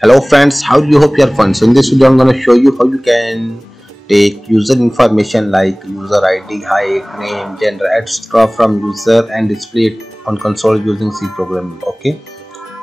hello friends. How do you hope you are fine? So in this video i'm going to show you how you can take user information like user id height name gender etc from user and display it on console using c programming okay?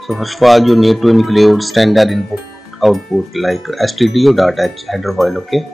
So first of all you need to include standard input output like stdio.h header file okay?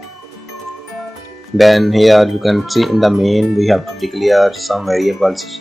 Then here you can see in the main we have to declare some variables.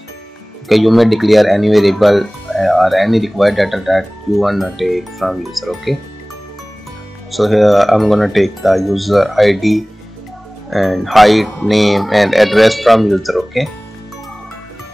Okay you may declare any variable or any required data that you want to take from user okay? So here i'm gonna take the user id and height name and address from user okay?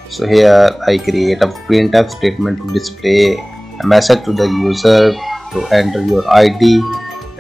So here i create a printf statement to display a message to the user to enter your id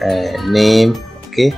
and name okay?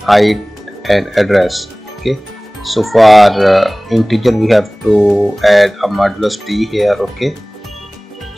Height and address okay? So for uh, integer we have to add a modulus d here okay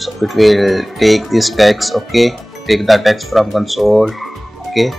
so it will take this text okay? Take the text from console okay?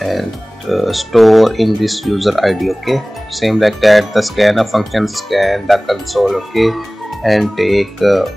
And uh, store in this user id okay? Same like that the scanf function scan the console okay? And take uh,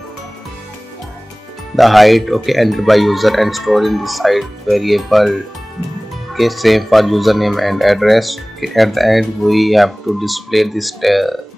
the height okay? Entered by user and store in this height variable okay? Same for username and address okay? At the end we have to display this uh,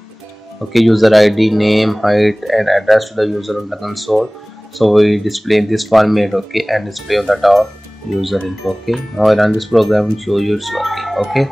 okay user id name height and address to the user on the console. So we display this format okay and display on the top user info okay. Now i run this program and show you it's working okay.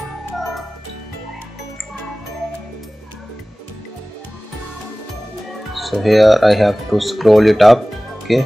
So here i have to scroll it up okay.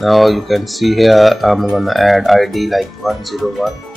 Now you can see here i'm gonna add id like 101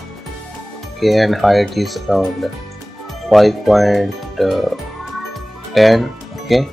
okay and height is around uh, 5.10 okay.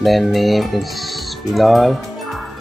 Then name is Bilal.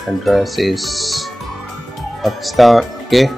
Address is Pakistan okay.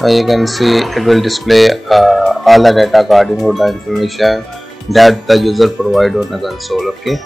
Now you can see it will display uh, all the data according to the information that the user provide on the console okay.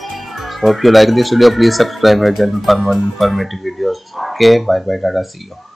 Hope you like this video. Please subscribe my channel for more informative videos okay. Bye bye tata. See you